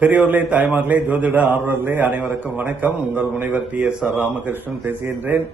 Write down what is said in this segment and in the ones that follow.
பெரியோர்களே தாய்மார்களே ஜோதிட ஆர்வலர்களே அனைவருக்கும் வணக்கம். உங்கள் முனைவர் டி எஸ். ஆர். ராமகிருஷ்ணன் பேசுகின்றேன்.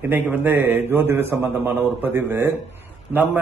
இன்னைக்கு வந்து ஜோதிட சம்பந்தமான ஒரு பதிவு. நம்ம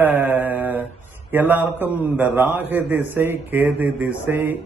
எல்லாருக்கும் இந்த ராகு திசை கேது திசை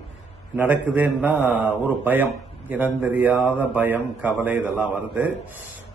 நடக்குதுன்னா ஒரு பயம். இனம் தெரியாத பயம் கவலை இதெல்லாம் வருது.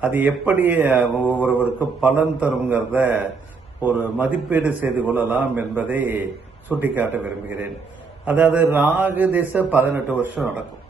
அது எப்படி ஒவ்வொருவருக்கும் பலன் தருங்கிறத ஒரு மதிப்பீடு செய்து கொள்ளலாம் என்பதை சுட்டிக்காட்ட விரும்புகிறேன். அதாவது ராகு திசை பதினெட்டு வருஷம் நடக்கும்.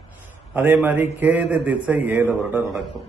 அதே மாதிரி கேது திசை ஏழு வருடம் நடக்கும்.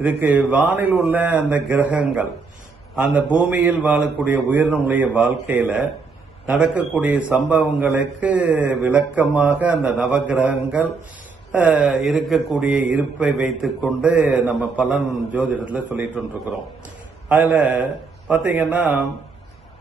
இதுக்கு வானில் உள்ள அந்த கிரகங்கள் அந்த பூமியில் வாழக்கூடிய உயிரினுடைய வாழ்க்கையில நடக்கக்கூடிய சம்பவங்களுக்கு விளக்கமாக அந்த நவகிரகங்கள் இருக்கக்கூடிய இருப்பை வைத்துக்கொண்டு நம்ம பலன் ஜோதிடத்தில் சொல்லிட்டு இருக்கிறோம் அதில் பார்த்தீங்கன்னா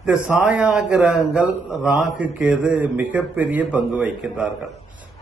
இந்த சாயா கிரகங்கள் ராகு கேது மிகப்பெரிய பங்கு வகிக்கின்றார்கள்.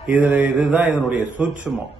இதில் இதுதான் இதனுடைய சூட்சுமம்.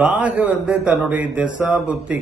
ராகு வந்து தன்னுடைய திசா புத்தி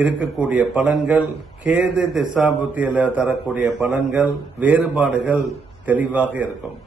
இருக்கக்கூடிய பலன்கள் கேது திசாபுத்தியில் தரக்கூடிய பலன்கள் வேறுபாடுகள் தெளிவாக இருக்கும்.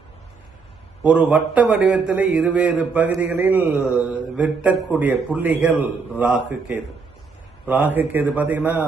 ஒரு வட்ட வடிவத்தில் இருவேறு பகுதிகளில் வெட்டக்கூடிய புள்ளிகள் ராகு கேது ராகு கேது பார்த்தீங்கன்னா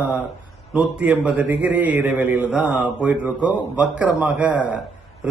நூற்றி எண்பது டிகிரி இடைவெளியில் தான் போயிட்டுருக்கோம். வக்கரமாக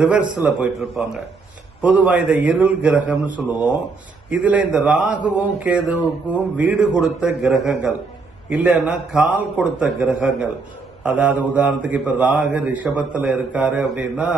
ரிவர்ஸில் போயிட்டு இருப்பாங்க இதை இருள் கிரகம்னு சொல்லுவோம். இதில் இந்த ராகுவும் கேதுவுக்கும் வீடு கொடுத்த கிரகங்கள். இல்லைன்னா கால் கொடுத்த கிரகங்கள். அதாவது உதாரணத்துக்கு இப்போ ராகு ரிஷபத்தில் இருக்காரு அப்படின்னா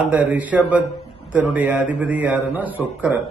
அந்த ரிஷபத்தினுடைய அதிபதி யாருன்னா சுக்கரன்.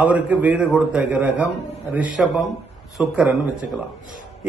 அவருக்கு வீடு கொடுத்த கிரகம் ரிஷபம் சுக்கரன் வச்சுக்கலாம்.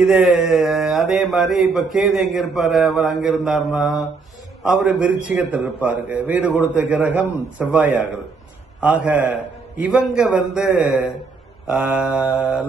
இது அதே மாதிரி இப்போ கேது எங்கே இருப்பார்? அவர் அங்கே இருந்தாருன்னா அவர் விருச்சிகத்தில் இருப்பாருங்க. வீடு கொடுத்த கிரகம் செவ்வாய் ஆகுது ஆக இவங்க வந்து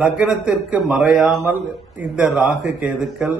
லக்னத்திற்கு மறையாமல் இந்த ராகு கேதுக்கள்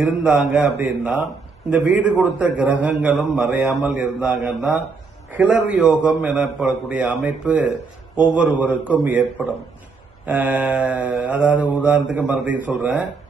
இருந்தாங்க அப்படின்னா இந்த வீடு கொடுத்த கிரகங்களும் மறையாமல் இருந்தாங்கன்னா கிளர் யோகம் எனப்படக்கூடிய அமைப்பு ஒவ்வொருவருக்கும் ஏற்படும். அதாவது உதாரணத்துக்கு மறுபடியும் சொல்றேன்.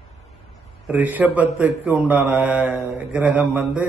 ரிஷபத்துக்கு உண்டான கிரகம் வந்து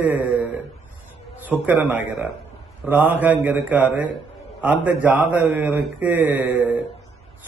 சுக்கரன் ஆகிறார். ராக அங்க இருக்காரு. அந்த ஜாதகருக்கு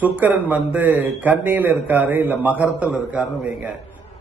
சுக்கரன் வந்து கண்ணியில் இருக்காரு இல்லை மகரத்தில் இருக்காருன்னு வைங்க.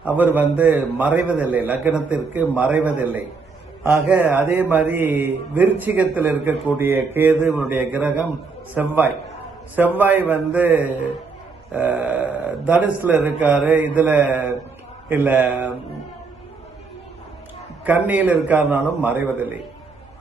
அவர் வந்து மறைவதில்லை லக்னத்திற்கு மறைவதில்லை. ஆக அதே மாதிரி விருச்சிகத்தில் இருக்கக்கூடிய கேதுவனுடைய கிரகம் செவ்வாய். செவ்வாய் வந்து தனுஷில் இருக்காரு. இதில் இல்லை கண்ணியில் இருக்காருனாலும் மறைவதில்லை.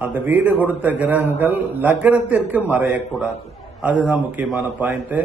அந்த வீடு கொடுத்த கிரகங்கள் லக்னத்திற்கு மறையக்கூடாது. அதுதான் முக்கியமான பாயிண்ட்டு.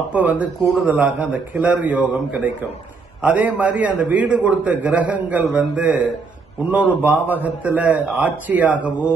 அப்போ வந்து கூடுதலாக அந்த கிளர் யோகம் கிடைக்கும். அதே மாதிரி அந்த வீடு கொடுத்த கிரகங்கள் வந்து இன்னொரு பாவகத்தில் ஆட்சியாகவோ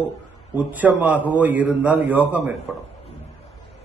உச்சமாகவோ இருந்தால் யோகம் ஏற்படும்.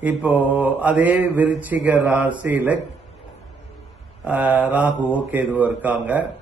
இப்போ அதே விருச்சிக ராசியில ராகுவோ கேதுவோ இருக்காங்க.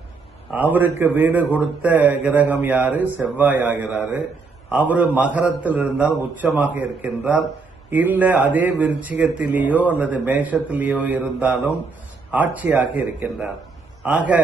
அவருக்கு வீடு கொடுத்த கிரகம் யாரு? செவ்வாய் ஆகிறாரு. அவரு மகரத்தில் இருந்தால் உச்சமாக இருக்கின்றார். இல்ல அதே விருச்சிகத்திலேயோ அல்லது மேஷத்திலேயோ இருந்தாலும் ஆட்சியாக இருக்கின்றார். ஆக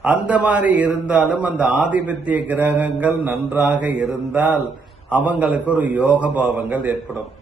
அந்த மாதிரி இருந்தாலும் அந்த ஆதிபத்திய கிரகங்கள் நன்றாக இருந்தால் அவங்களுக்கு ஒரு யோக பாவங்கள் ஏற்படும்.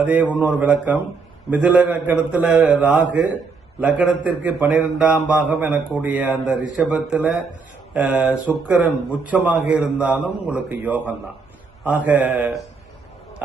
அதே இன்னொரு விளக்கம். மிதுல லக்கணத்தில் ராகு லக்கணத்திற்கு பனிரெண்டாம் பாகம் எனக்கூடிய அந்த ரிஷபத்தில் சுக்கரன் உச்சமாக இருந்தாலும் உங்களுக்கு யோகம்தான். ஆக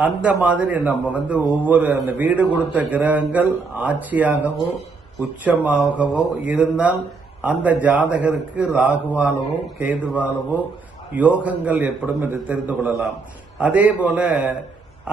அந்த மாதிரி நம்ம வந்து ஒவ்வொரு அந்த வீடு கொடுத்த கிரகங்கள் ஆட்சியாகவோ உச்சமாகவோ இருந்தால் அந்த ஜாதகருக்கு ராகுவாலவோ கேதுவாலவோ யோகங்கள் ஏற்படும் என்று தெரிந்து கொள்ளலாம். அதே போல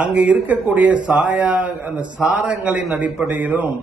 அங்கு இருக்கக்கூடிய சாயா அந்த சாரங்களின் அடிப்படையிலும்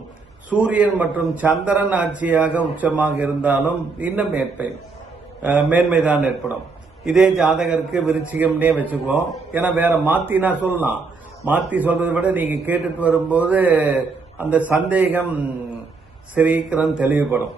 சூரியன் மற்றும் சந்திரன் ஆட்சியாக உச்சமாக இருந்தாலும் இன்னும் மேற்பை மேன்மைதான் ஏற்படும். இதே ஜாதகருக்கு விருச்சிகம்னே வச்சுக்குவோம். ஏன்னா வேற மாத்தினா சொல்லலாம். மாத்தி சொல்றதை விட நீங்க கேட்டுட்டு வரும்போது அந்த சந்தேகம் சீக்கிரம் தெளிவுபடும்.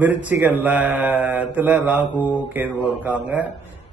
விருச்சிகத்தில் ராகு கேதுவோ இருக்காங்க.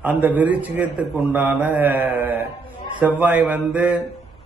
அந்த விருச்சிகத்துக்கு உண்டான செவ்வாய் வந்து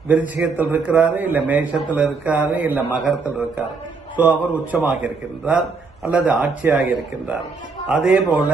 விருச்சிகத்தில் இருக்கிறாரு இல்ல மேஷத்தில் இருக்காரு இல்ல மகரத்தில் இருக்காரு. ஸோ அவர் உச்சமாக இருக்கின்றார் அல்லது ஆட்சியாக இருக்கின்றார் அதே போல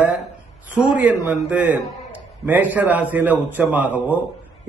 சூரியன் வந்து மேஷ ராசியில உச்சமாகவோ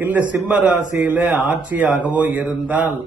இல்ல சிம்ம ராசியில ஆட்சியாகவோ இருந்தால்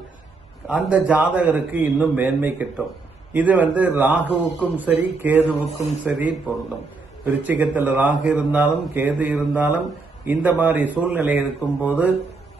அந்த ஜாதகருக்கு இன்னும் மேன்மை கிட்டும். இது வந்து ராகுவுக்கும் சரி கேதுவுக்கும் சரி பொருந்தும். விருச்சிகத்தில் ராகு இருந்தாலும் கேது இருந்தாலும் இந்த மாதிரி சூழ்நிலை இருக்கும்போது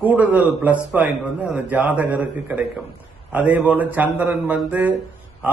கூடுதல் பிளஸ் பாயிண்ட் வந்து அந்த ஜாதகருக்கு கிடைக்கும். அதே போல சந்திரன் வந்து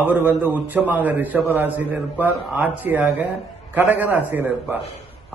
அவர் வந்து உச்சமாக ரிஷபராசியில் இருப்பார் ஆட்சியாக கடகராசியில் இருப்பார்.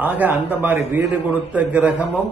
ஆக அந்த மாதிரி வீடு கொடுத்த கிரகமும்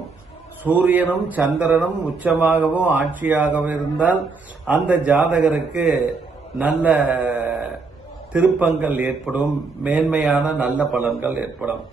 சூரியனும் சந்திரனும் உச்சமாகவும் ஆட்சியாகவும் இருந்தால் அந்த ஜாதகருக்கு நல்ல திருப்பங்கள் ஏற்படும் மேன்மையான நல்ல பலன்கள் ஏற்படும்.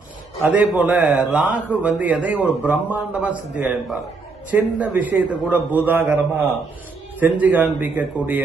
அதே போல ராகு வந்து எதையும் ஒரு பிரம்மாண்டமா செஞ்சு காண்பார். சின்ன விஷயத்தை கூட பூதாகரமா செஞ்சு காண்பிக்கக்கூடிய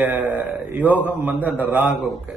யோகம் வந்து அந்த ராகுவுக்கு.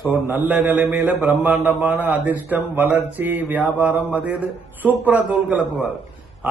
ஸோ நல்ல நிலைமையில பிரம்மாண்டமான அதிர்ஷ்டம் வளர்ச்சி வியாபாரம் அது இது சூப்பரா தூள் கலப்புவார்.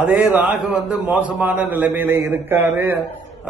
அதே ராகு வந்து மோசமான நிலைமையில இருக்காரு.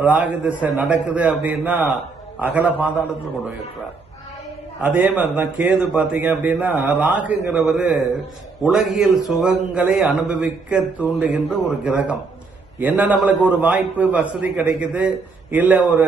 ராகு திசை நடக்குது அப்படின்னா அகல பாதாளத்தில் கொண்டு போயிருக்கிறார் அதே மாதிரி தான் கேது பார்த்தீங்க அப்படின்னா ராகுங்கிறவர் உலகியல் சுகங்களை அனுபவிக்க தூண்டுகின்ற ஒரு கிரகம். என்ன நம்மளுக்கு ஒரு வாய்ப்பு வசதி கிடைக்குது இல்லை ஒரு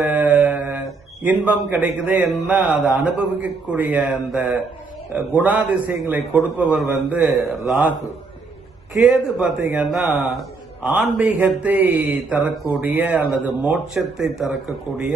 இன்பம் கிடைக்குது என்ன அதை அனுபவிக்கக்கூடிய அந்த குணாதிசயங்களை கொடுப்பவர் வந்து ராகு. கேது பார்த்தீங்கன்னா ஆன்மீகத்தை தரக்கூடிய அல்லது மோட்சத்தை தரக்கூடிய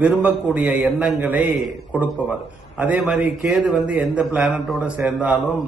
விரும்பக்கூடிய எண்ணங்களை கொடுப்பவர். அதே மாதிரி கேது வந்து எந்த பிளானட்டோட சேர்ந்தாலும்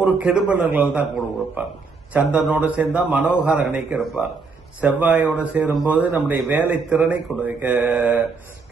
ஒரு கெடுபலர்கள் தான் கொடுப்பார் சந்திரனோட சேர்ந்தா மனோகாரகனைக்கு இருப்பார். செவ்வாயோட சேரும்போது நம்முடைய வேலை திறனை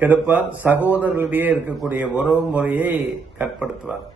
கெடுப்பார். சகோதரர்களிடையே இருக்கக்கூடிய உறவு முறையை கட்படுத்துவார்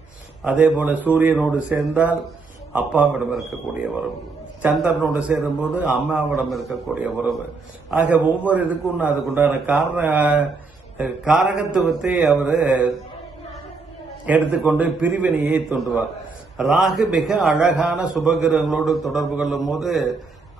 அதே போல சூரியனோடு சேர்ந்தால் அப்பாவிடம் இருக்கக்கூடிய உறவு. சந்திரனோடு சேரும்போது அம்மாவிடம் இருக்கக்கூடிய உறவு. ஆக ஒவ்வொரு இதுக்கும் அதுக்குண்டான காரண காரகத்துவத்தை அவர் எடுத்துக்கொண்டு பிரிவினையை தோன்றுவார். ராகு மிக அழகான சுபகிரகங்களோடு தொடர்பு கொள்ளும் போது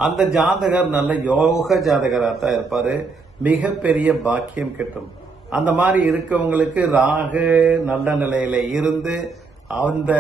அந்த ஜாதகர் நல்ல யோக ஜாதகராக தான் இருப்பார். மிகப்பெரிய பாக்கியம் கிட்டும். அந்த மாதிரி இருக்கவங்களுக்கு ராகு நல்ல நிலையில இருந்து அந்த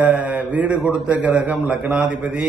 வீடு கொடுத்த கிரகம் லக்னாதிபதி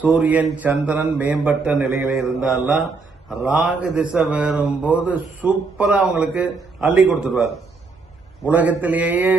சூரியன் சந்திரன் மேம்பட்ட நிலையில இருந்தாலாம் ராகு திசை வரும்போது சூப்பராக அவங்களுக்கு அள்ளி கொடுத்துருவார். உலகத்திலேயே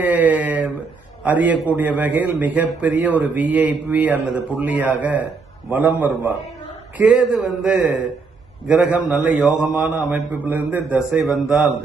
அறியக்கூடிய வகையில் மிகப்பெரிய ஒரு விஐபி அல்லது புள்ளியாக வலம் வருவார். கேது வந்து கிரகம் நல்ல யோகமான அமைப்பிலிருந்து தசை வந்தால்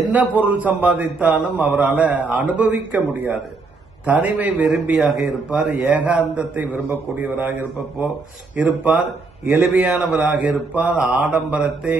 என்ன பொருள் சம்பாதித்தாலும் அவரால் அனுபவிக்க முடியாது. தனிமை விரும்பியாக இருப்பார் ஏகாந்தத்தை விரும்பக்கூடியவராக இருப்பப்போ இருப்பார் எளிமையானவராக இருப்பார் ஆடம்பரத்தை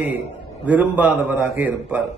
விரும்பாதவராக இருப்பார்.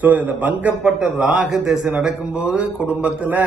ஸோ இந்த பங்கப்பட்ட ராகு திசை நடக்கும்போது குடும்பத்தில்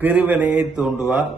பிரிவினையை தூண்டுவார்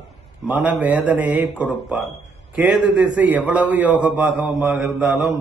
மனவேதனையை கொடுப்பார். கேது திசை எவ்வளவு யோக பாகவமாக இருந்தாலும்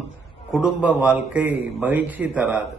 குடும்ப வாழ்க்கை மகிழ்ச்சி தராது.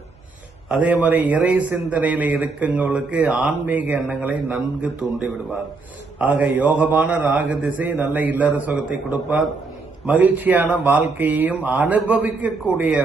அதே மாதிரி இறை சிந்தனையில் இருக்கவங்களுக்கு ஆன்மீக எண்ணங்களை நன்கு தூண்டி விடுவார். ஆக யோகமான ராகு திசை நல்ல இல்லற சுகத்தை கொடுப்பார். மகிழ்ச்சியான வாழ்க்கையையும் அனுபவிக்கக்கூடிய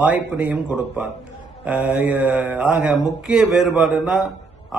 வாய்ப்பினையும் கொடுப்பார். ஆக முக்கிய வேறுபாடுனா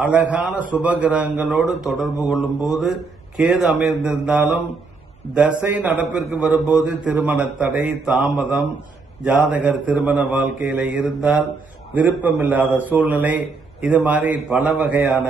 அழகான சுபகிரகங்களோடு தொடர்பு கொள்ளும்போது கேது அமைந்திருந்தாலும் தசை நடப்பிற்கு வரும்போது திருமண தடை தாமதம் ஜாதகர் திருமண வாழ்க்கையில இருந்தால் விருப்பமில்லாத சூழ்நிலை இது மாதிரி பல வகையான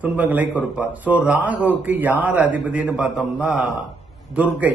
துன்பங்களை கொடுப்பார். சோ ராகுவுக்கு யார் அதிபதினு பார்த்தோம்னா துர்கை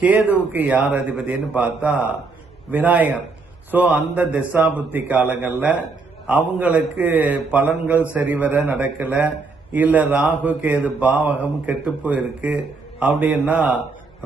கேதுவுக்கு யார் அதிபதினு பார்த்தா விநாயகர். ஸோ அந்த திசாபுத்தி காலங்களில் அவங்களுக்கு பலன்கள் சரிவர நடக்கலை. இல்லை ராகு கேது பாவகம் கெட்டுப்போயிருக்கு அப்படின்னா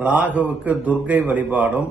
ராகுவுக்கு துர்கை வழிபாடும்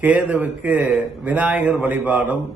கேதுவுக்கு விநாயகர் வழிபாடும்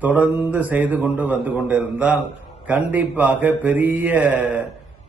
தொடர்ந்து செய்து கொண்டு வந்து கொண்டிருந்தால் கண்டிப்பாக பெரிய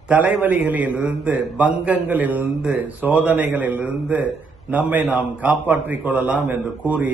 தலைவலிகளிலிருந்து பங்கங்களிலிருந்து சோதனைகளிலிருந்து நம்மை நாம் காப்பாற்றிக் கொள்ளலாம் என்று கூறி